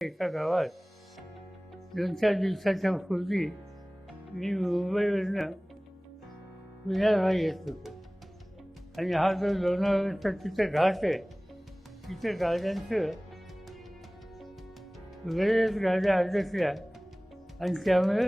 एका गावात दोन चार दिवसाच्या पूर्वी मी मुंबईवरनं पुण्याला येत होतो. आणि हा जो लोणावळ्याचा तिथं घाट आहे तिथं गाड्यांचं वेळेत गाड्या अडकल्या आणि त्यामुळे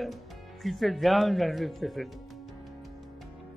तिथं जाम झालं तसं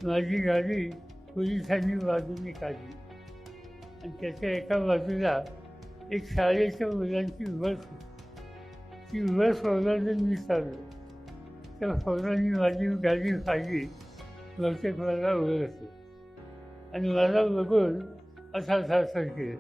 माझी गाडी पोलिसांनी बाजूने काढली आणि त्याच्या एका बाजूला एक शाळेच्या मुलांची बस ती बस ओलांडून मी चाललो. त्या फौरांनी माझी गाडी काढली बहुतेक मला ओळखले आणि मला बघून असा सासर केलं.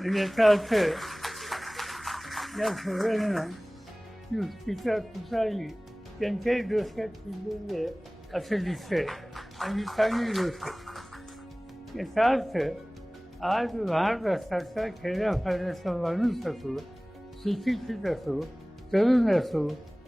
म्हणजे याचा अर्थ या फौरांना ती तिचा कुसाळी त्यांच्याही डोक्यात फिरलेली आहे असं दिसतंय. आणि चांगली गोष्ट याचा अर्थ आज लहान असताना खेड्यापाड्याचा माणूस असो सुशिक्षित असो तरुण असो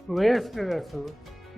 वयस्कर असो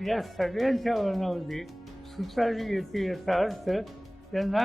या सगळ्यांच्या मनामध्ये सुचारी येते याचा अर्थ त्यांना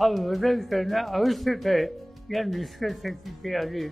हा बदल करणं आवश्यक आहे या निष्कर्षाची ते आले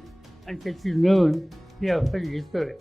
आणि त्याची नोंद ही आपण घेतोय.